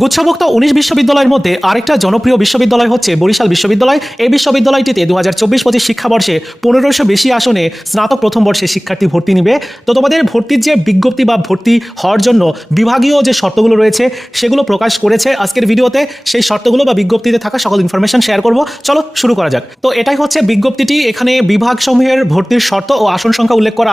গুচ্ছাভুক্ত উনিশ বিশ্ববিদ্যালয়ের মধ্যে আরেকটা জনপ্রিয় বিশ্ববিদ্যালয় হচ্ছে বরিশাল বিশ্ববিদ্যালয়। এই বিশ্ববিদ্যালয়টিতে দু হাজার চব্বিশ পঁচিশ শিক্ষাবর্ষে পনেরোশো বেশি আসনে স্নাতক প্রথম বর্ষে শিক্ষার্থী ভর্তি নিবে। তো তোমাদের ভর্তির যে বিজ্ঞপ্তি বা ভর্তি হওয়ার জন্য বিভাগীয় যে শর্তগুলো রয়েছে, সেগুলো প্রকাশ করেছে আজকের ভিডিওতে। সেই শর্তগুলো বা বিজ্ঞপ্তিতে থাকা সকল ইনফরমেশন শেয়ার করব। চলো শুরু করা যাক। তো এটাই হচ্ছে বিজ্ঞপ্তিটি। এখানে বিভাগসমূহের ভর্তির শর্ত ও আসন সংখ্যা উল্লেখ করা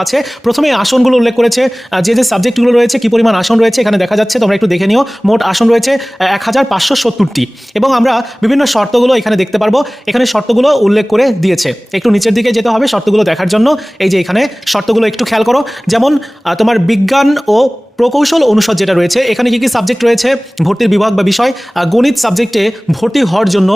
আছে। প্রথমে আসনগুলো উল্লেখ করেছে। যে যে সাবজেক্টগুলো রয়েছে, কি পরিমাণ আসন রয়েছে, এখানে দেখা যাচ্ছে। তোমরা একটু দেখে নিও। মোট আসন রয়েছে এক হাজার পাঁচশো সত্তরটি। এবং আমরা বিভিন্ন শর্তগুলো এখানে দেখতে পারব। এখানে শর্তগুলো উল্লেখ করে দিয়েছে। একটু নিচের দিকে যেতে হবে শর্তগুলো দেখার জন্য। এই যে এখানে শর্তগুলো একটু খেয়াল করো। যেমন তোমার বিজ্ঞান ও প্রকৌশল অনুষদ যেটা রয়েছে, এখানে কি কি সাবজেক্ট রয়েছে? ভর্তির বিভাগ বা বিষয়। গণিত সাবজেক্টে ভর্তি হওয়ার জন্য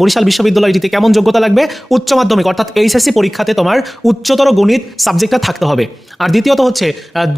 বরিশাল বিশ্ববিদ্যালয়টিতে কেমন যোগ্যতা লাগবে? উচ্চ মাধ্যমিক, অর্থাৎ এইচএসসি পরীক্ষাতে তোমার উচ্চতর গণিত সাবজেক্টটা থাকতে হবে। আর দ্বিতীয়ত হচ্ছে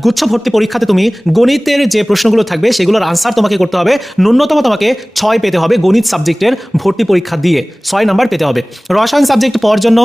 গুচ্ছ ভর্তি পরীক্ষাতে তুমি গণিতের যে প্রশ্নগুলো থাকবে, সেগুলোর আনসার তোমাকে করতে হবে। ন্যূনতম তোমাকে ছয় পেতে হবে গণিত সাবজেক্টের ভর্তি পরীক্ষা দিয়ে। ছয় নাম্বার পেতে হবে। রসায়ন সাবজেক্ট পাওয়ার জন্য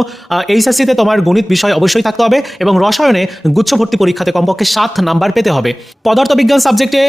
এইচএসসিতে তোমার গণিত বিষয় অবশ্যই থাকতে হবে এবং রসায়নে গুচ্ছ ভর্তি পরীক্ষাতে কমপক্ষে সাত নাম্বার পেতে হবে। পদার্থবিজ্ঞান সাবজেক্টে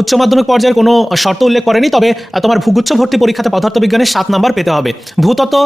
উচ্চ মাধ্যমিক পর্যায়ের কোনো শর্ত উল্লেখ করেনি, তবে তোমার ভূগুচ্ছ ভর্তি পরীক্ষাতে পদার্থবিজ্ঞানে সাত নাম্বার পেতে হবে। ভূতত্ত্ব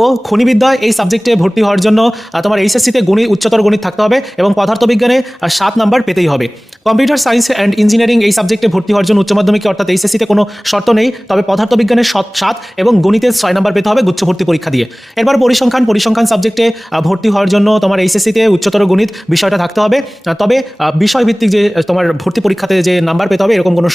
ও খনিবিদ্যা এই সাবজেক্টে ভর্তি হওয়ার জন্য তোমার এইচএসসিতে গণিত, উচ্চতর গণিত থাকতে হবে এবং পদার্থবিজ্ঞানে সাত নাম্বার পেতেই হবে। কম্পিউটার সায়েন্স অ্যান্ড ইঞ্জিনিয়ারিং এই সাবজেক্টে ভর্তি হওয়ার জন্য উচ্চ মাধ্যমিকে অর্থাৎ এইচএসসিতে কোনো শর্ত নেই, তবে পদার্থবিজ্ঞানের সাত এবং গণিতে ছয় নাম্বার পেতে হবে গুচ্ছ ভর্তি পরীক্ষা দিয়ে। এরপর পরিসংখ্যান পরিসংখ্যান সাবজেক্টে ভর্তি হওয়ার জন্য তোমার এইচএসসিতে উচ্চতর গণিত বিষয়টা থাকতে হবে। তবে বিষয়ভিত্তিক যে তোমার ভর্তি পরীক্ষাতে যে নাম্বার পেতে হবে, এরকম কোনো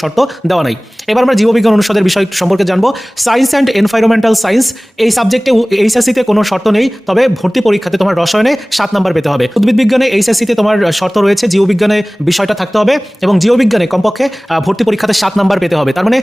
শর্ত দেওয়া নাই। এবার আমরা জীববিজ্ঞান অনুষদের বিষয় সম্পর্কে জানব। সায়েন্স অ্যান্ড এনভায়রনমেন্টাল সায়েন্স এই সাবজেক্টে এইচএসসিতে কোনো শর্ত নেই, তবে ভর্তি পরীক্ষাতে তোমার রসায়নে সাত নাম্বার পেতে হবে। উদ্ভিদ বিজ্ঞানে এইচএসসিতে তোমার শর্ত রয়েছে, জীববিজ্ঞানে বিষয়টা থাকতে হবে এবং জীববিজ্ঞানে কমপক্ষে ভর্তি পরীক্ষাতে সাত নাম্বার পেতে হবে। তার মানে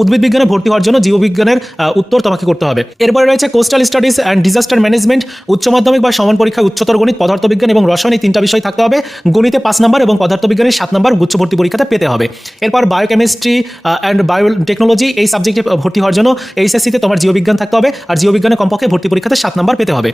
উদ্ভিদ বিজ্ঞানে ভর্তি হওয়ার জন্য জীববিজ্ঞানের উত্তর তোমাকে করতে হবে। এরপরে রয়েছে coastal studies and disaster management উচ্চ মাধ্যমিক বা সমান পরীক্ষায় উচ্চতর গণিত, পদার্থবিজ্ঞান এবং রসায়ন এই তিনটা বিষয় থাকতে হবে। গণিতে পাঁচ নাম্বার এবং পদার্থবিজ্ঞানে সাত নাম্বার গুচ্ছ ভর্তি পরীক্ষাতে পেতে হবে। এরপর বায়োকেমিস্ট্রি অ্যান্ড বায়ো টেকনোলজি এই সাবজেক্টে ভর্তি হওয়ার জন্য এইচএসসিতে তোমার জীববিজ্ঞান থাকতে হবে আর জীববিজ্ঞানে কমপক্ষে ভর্তি পরীক্ষাতে সাত নাম্বার পেতে হবে।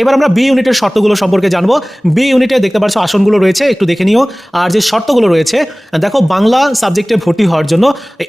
এবার আমরা বি ইউনিটের শর্তগুলো সম্পর্কে জানব। বি ইউনিটে দেখতে পাচ্ছ আসনগুলো রয়েছে, একটু দেখে নিও। আর যে শর্তগুলো রয়েছে, দেখো বাংলা সাবজেক্টে ভর্তি হওয়ার জন্য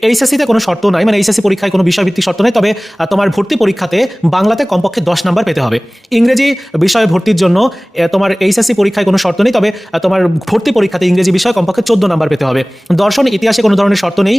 এইচএসসিতে কোনো শর্ত নাই মানে এইচএসসি পরীক্ষায় কোনো বিষয়ভিত্তিক শর্ত নেই, তবে তোমার ভর্তি পরীক্ষাতে বাংলাতে কমপক্ষে দশ নাম্বার পেতে হবে। ইংরেজি বিষয়ে ভর্তির জন্য তোমার এইচএসসি পরীক্ষায় কোনো শর্ত নেই, তবে তোমার ভর্তি পরীক্ষাতে ইংরেজি বিষয়ে কমপক্ষে চোদ্দ নাম্বার পেতে হবে। দর্শন, ইতিহাসে কোনো ধরনের শর্ত নেই।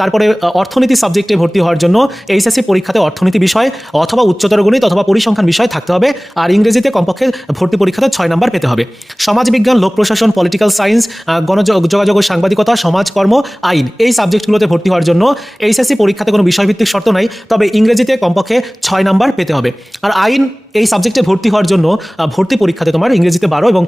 তারপরে অর্থনীতি সাবজেক্টে ভর্তি হওয়ার জন্য এইচএসসি পরীক্ষাতে অর্থনীতি বিষয় অথবা উচ্চতর গণিত অথবা পরিসংখ্যান বিষয় থাকতে হবে। আর ইংরেজিতে কমপক্ষে ভর্তি পরীক্ষাতে ছয় নাম্বার পেতে হবে। সমাজবিজ্ঞান লোক প্রশাসন পলিটিক্যাল সায়েন্স গণযোগাযোগ ও সাংবাদিকতা সমাজকর্ম আইন এই সাবজেক্টগুলোতে ভর্তি হওয়ার জন্য এইচএসসি পরীক্ষাতে কোনো বিষয়ভিত্তিক শর্ত নাই। তবে ইংরেজিতে কমপক্ষে ছয় নাম্বার পেতে হবে। আর আইন এই সাবজেক্টে ভর্তি হওয়ার জন্য ভর্তি পরীক্ষাতে তোমার ইংরেজিতে বারো এবং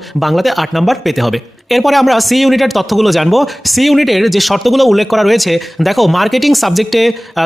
বাংলাতে আট নাম্বার পেতে হবে। এরপরে আমরা সি ইউনিটের তথ্যগুলো জানব। সি ইউনিটের যে শর্তগুলো উল্লেখ করা রয়েছে, দেখো মার্কেটিং সাবজেক্টে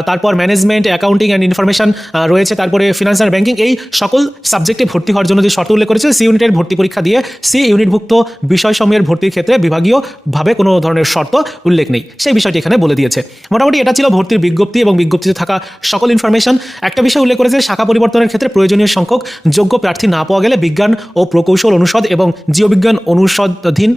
তারপর ম্যানেজমেন্ট অ্যাকাউন্টিং অ্যান্ড ইনফরমেশন রয়েছে, তারপরে ফিনান্স অ্যান্ড ব্যাঙ্কিং এই সকল সাবজেক্টে ভর্তি হওয়ার জন্য যে শর্ত উল্লেখ করেছে সি ইউনিটের ভর্তি পরীক্ষা দিয়ে সি ইউনিটভুক্ত বিষয়সমূহের ভর্তির ক্ষেত্রে বিভাগীয়ভাবে কোনো ধরনের শর্ত উল্লেখ নেই। সেই বিষয়টি এখানে বলে দিয়েছে। মোটামুটি এটা ছিল ভর্তির বিজ্ঞপ্তি এবং বিজ্ঞপ্তিতে থাকা সকল ইনফরমেশন একটা বিষয় উল্লেখ করেছে, শাখা পরিবর্তনের ক্ষেত্রে প্রয়োজনীয় সংখ্যক যোগ্য প্রার্থী না পাওয়া গেলে বিজ্ঞান ও প্রকৌশল অনুষদ এবং জীববিজ্ঞান অনুষদাধীন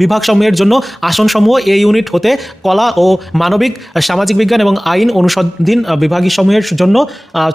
বিভাগসমূহের জন্য আসনসমূহ এ ইউনিট হতে কলা ও মানবিক, সামাজিক বিজ্ঞান এবং আইন অনুষদধীন বিভাগসমূহের জন্য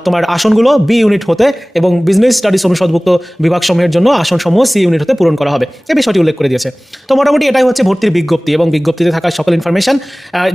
তোমার আসনগুলো বি ইউনিট হতে এবং বিজনেস স্টাডিজ অনুষদভুক্ত বিভাগসমূহের জন্য আসনসমূহ সি ইউনিট হতে পূরণ করা হবে। এই বিষয়টি উল্লেখ করে দিয়েছে। তো মোটামুটি এটাই হচ্ছে ভর্তির বিজ্ঞপ্তি এবং বিজ্ঞপ্তিতে থাকা সকল ইনফরমেশন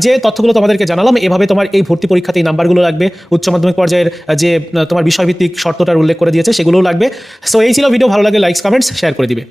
যে তথ্যগুলো তোমাদেরকে জানালাম, এভাবে তোমার এই ভর্তি পরীক্ষাতে এই নাম্বারগুলো লাগবে। উচ্চ মাধ্যমিক পর্যায়ের যে তোমার বিষয়ভিত্তিক শর্তটার উল্লেখ করে দিয়েছে সেগুলোও লাগবে। সো এই ছিল ভিডিও ভালো লাগে লাইকস কমেন্টস শেয়ার করে দিবে।